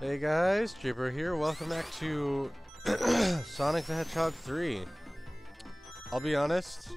Hey guys, Jibber here. Welcome back to Sonic the Hedgehog 3. I'll be honest,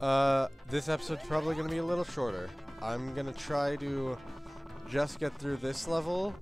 uh, this episode's probably going to be a little shorter. I'm going to try to just get through this level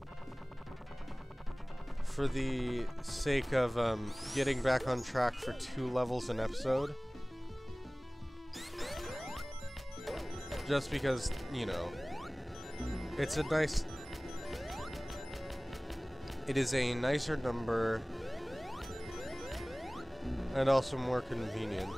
for the sake of um, getting back on track for two levels an episode. Just because, you know, it's a nice it is a nicer number and also more convenient.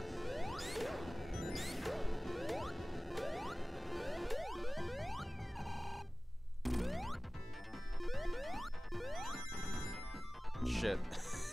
Shit.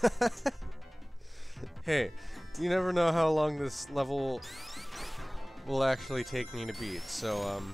hey, you never know how long this level will actually take me to beat, so, um,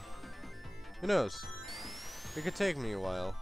who knows? It could take me a while.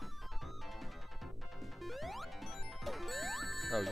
Oh, you...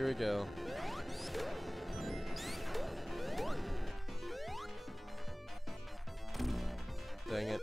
Here we go. Dang it.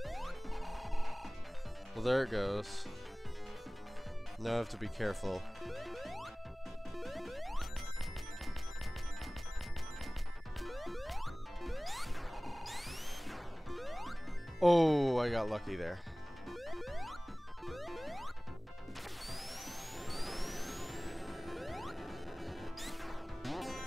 Well, there it goes. Now I have to be careful. Oh, I got lucky there.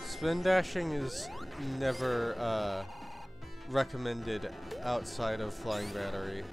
Spin dashing is never uh, recommended outside of flying battery.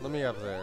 Let me up there.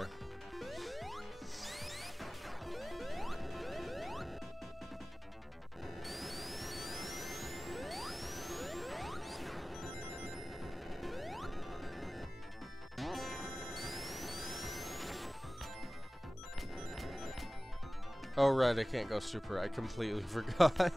Right, I can't go super. I completely forgot.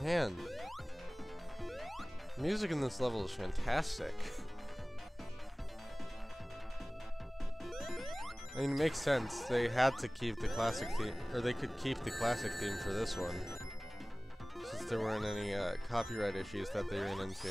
Man. Music in this level is fantastic. I mean, it makes sense. They had to keep the classic theme, or they could keep the classic theme for this one. Since there weren't any uh, copyright issues that they ran into.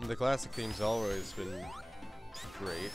And the classic theme's always been great.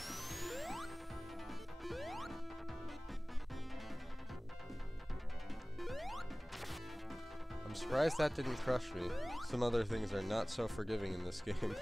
I'm surprised that didn't crush me. Some other things are not so forgiving in this game.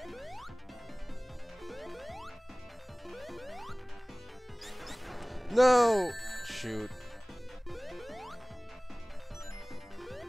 No! Shoot.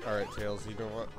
Alright, Tails, you know what?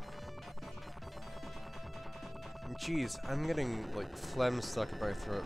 Jeez, I'm getting, like, phlegm stuck in my throat.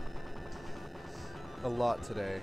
A lot today.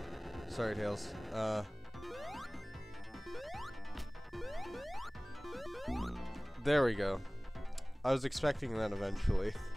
Sorry, Tails. Uh... There we go. I was expecting that eventually.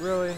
Really?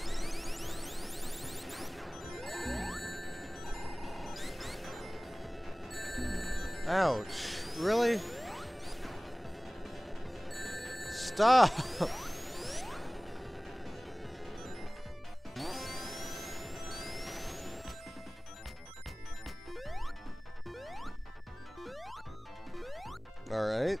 Alright.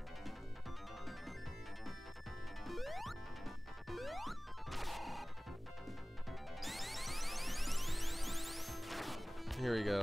Here we go.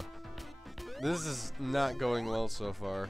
This is not going well so far.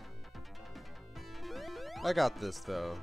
I got this though.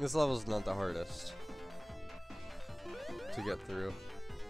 This level's not the hardest to get through.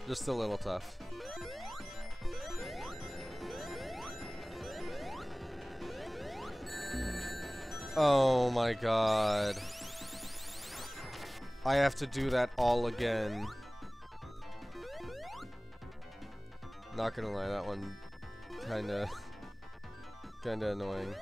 Just a little tough. Oh my god. I have to do that all again. Not gonna lie, that one kinda kinda annoying.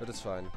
But it's fine.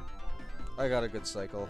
I got a good cycle.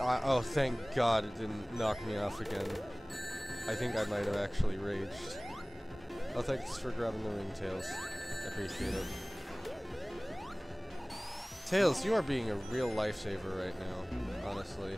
I, oh, thank God it didn't knock me off again. I think I might have actually raged. Oh, thanks for grabbing the ring, Tails. I appreciate it. Tails, you are being a real lifesaver right now, honestly.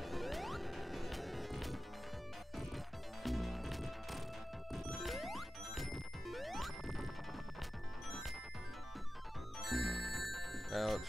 Ouch.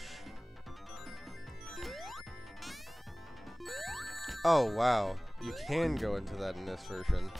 Oh, wow. You can go into that in this version.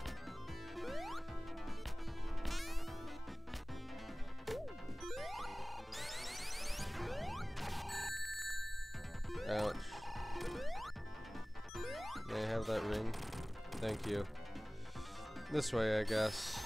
This way, I guess.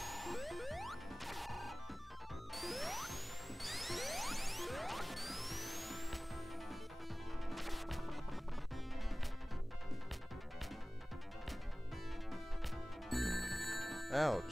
Ouch.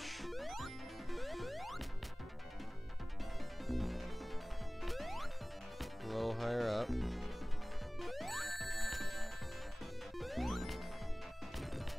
A little higher up.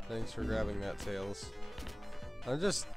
Thanks for grabbing that, Tails. I'm just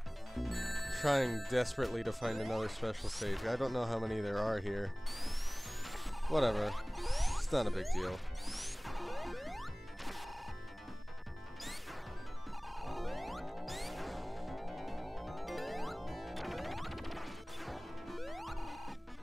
trying desperately to find another special stage. I don't know how many there are here. Whatever. It's not a big deal.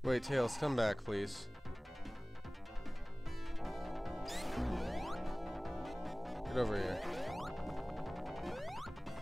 Wait, Tails, come back, please. Get over here.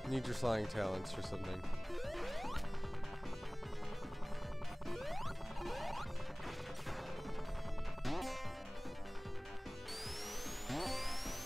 Need your flying talents or something.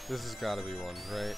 This has gotta be one, right?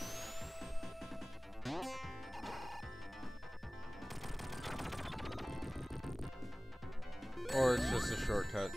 Or it's just a shortcut.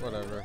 Whatever.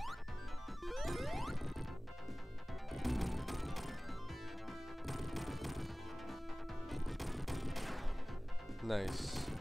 Nice.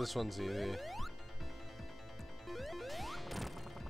This one's easy.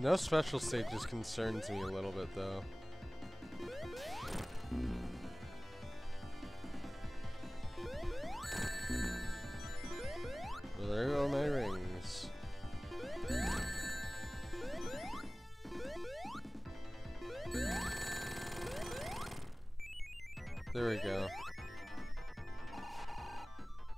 No special stages concerns me a little bit though.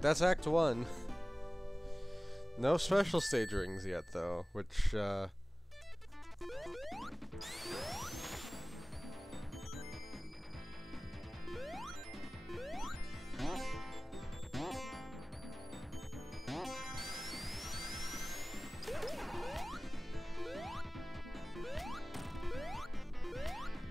Alright, that's Act 1. No special stage rings yet, though, which, uh...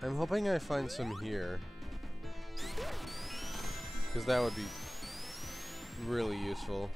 I'm hoping I find some here. Because that would be really useful.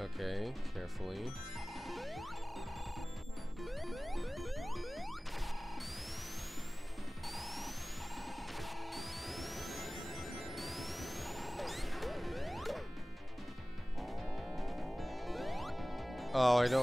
Okay, carefully.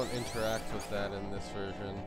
Don't interact with that in this version.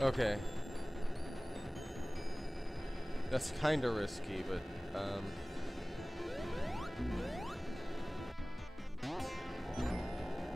Okay. That's kind of risky, but, um...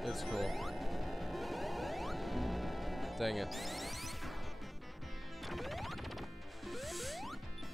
It's cool. Dang it.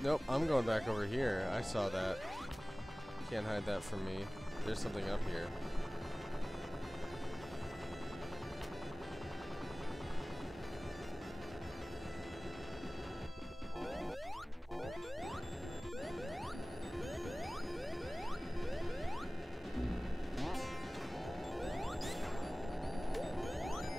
Nope, I'm going back over here. I saw that. Can't hide that from me. There's something up here.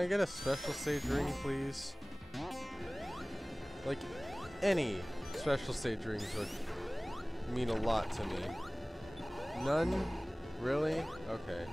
I get a special stage ring, please? Like, any special stage rings would mean a lot to me. None? Really? Okay.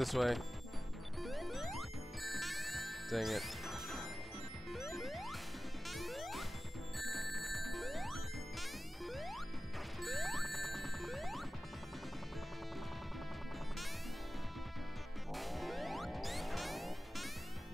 This way. Dang it.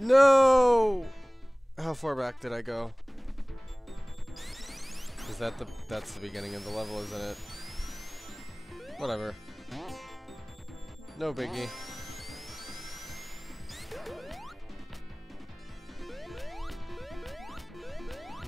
No! How far back did I go? Is that the that's the beginning of the level, isn't it? Whatever. No biggie.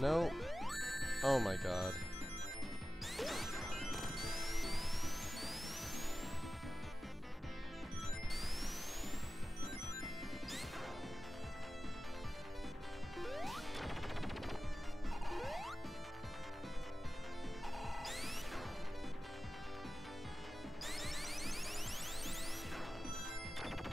No. Oh my god.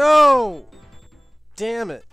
No! Damn it.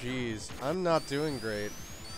Jeez, I'm not doing great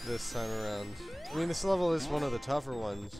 this time around. I mean, this level is one of the tougher ones.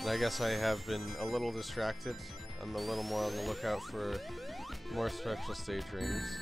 And I guess I have been a little distracted. I'm a little more on the lookout for more special stage rings.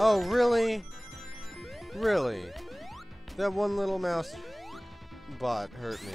Oh, really? Really? That one little mouse bot hurt me.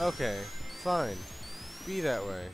Okay, fine. Be that way.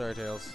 Sorry, Tails.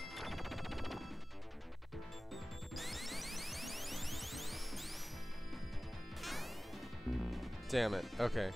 Damn it. Okay.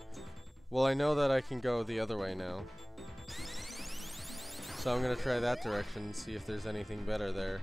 Well, I know that I can go the other way now. So I'm gonna try that direction and see if there's anything better there.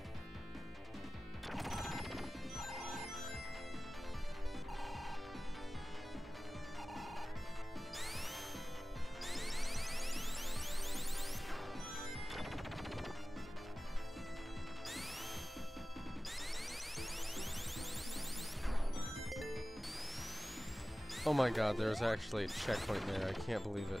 Oh my god, there's actually a checkpoint there. I can't believe it.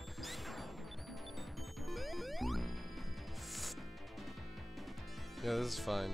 Yeah, this is fine.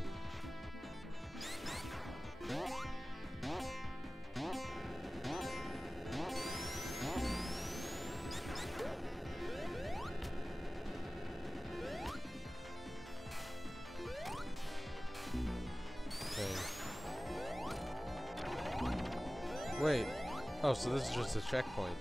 Okay. Wait. Oh, so this is just a checkpoint.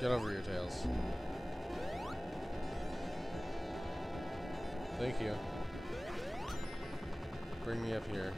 Get over your tails. Thank you. Bring me up here.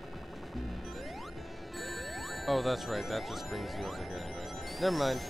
Oh, that's right. That just brings you over here anyways. Never mind.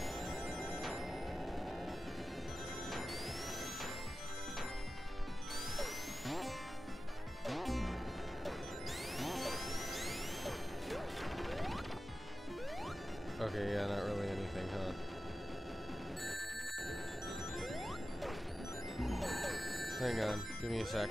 Sec.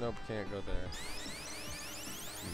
Nope, can't go there.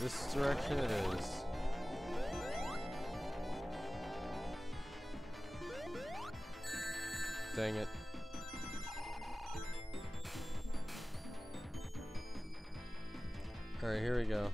This direction it is. Dang it. Alright, here we go.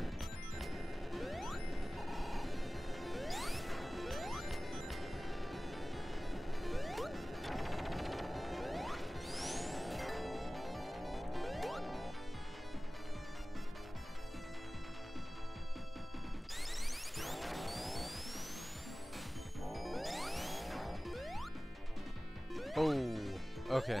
Okay.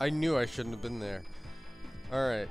I knew I shouldn't have been there. Alright.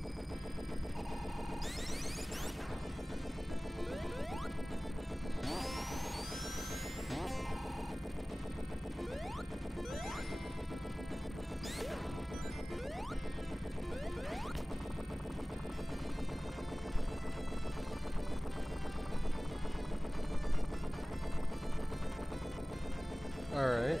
Alright.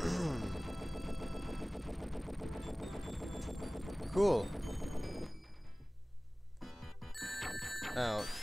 cool. Ouch.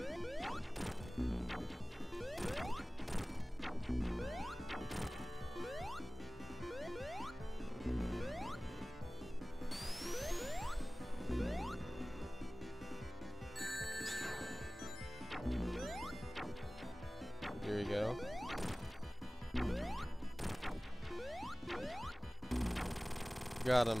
Got him.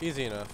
Easy enough.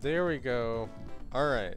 There we go. Alright.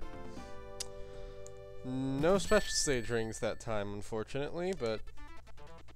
No special stage rings that time, unfortunately, but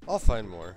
I'll find more.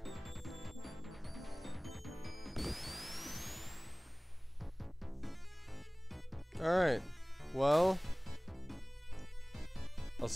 Alright,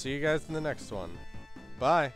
see you guys in the next one. Bye!